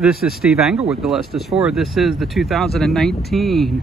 This is Steve Engel with Bill Estes Ford. This is the 2019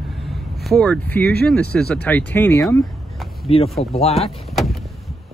Ford Fusion. This is a titanium, beautiful black,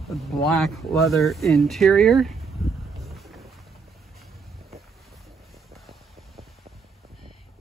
black leather interior.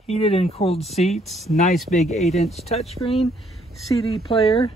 Heated and cooled seats, nice big 8 inch touchscreen, CD player,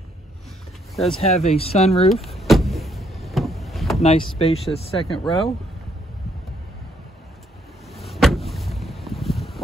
does have a sunroof, nice spacious second row.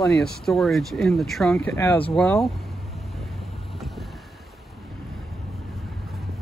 Plenty of storage in the trunk as well.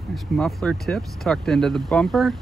Nice muffler tips tucked into the bumper.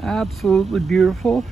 Absolutely beautiful.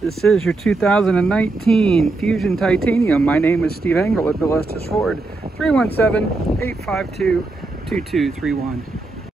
This is your 2019 Fusion Titanium. My name is Steve Engel at Bill Estes Ford. 317-852-2231.